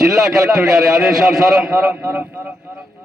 జిల్లా కలెక్టర్ గారి ఆదేశానుసారం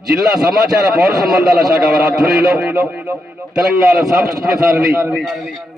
జిల్లా సమాచార పౌర సంబంధాల శాఖ వారి ఆధ్వర్యంలో తెలంగాణ సాంస్కృతిక సారథి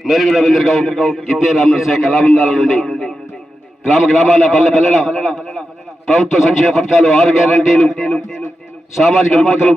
మెరుగుల వెందరగావు గిద్దే శాఖ కళాబంధాల నుండి గ్రామ గ్రామాల పల్లె పల్లెన ప్రభుత్వ సంక్షేమ పథకాలు ఆరు గ్యారంటీలు సామాజిక విపత్తులు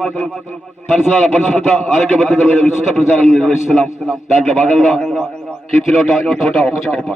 పరిసరాల పరిశుభ్రత ఆరోగ్య భద్రత మీద విస్తృత ప్రచారం నిర్వహిస్తున్నాం. దాంట్లో భాగంగా కీర్తిలోట ఈ పూట ఒక చక్కటి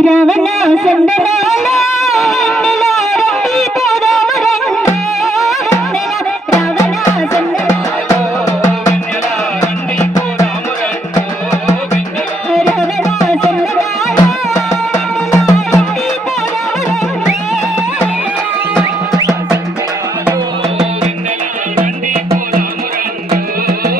రావణ సందనాల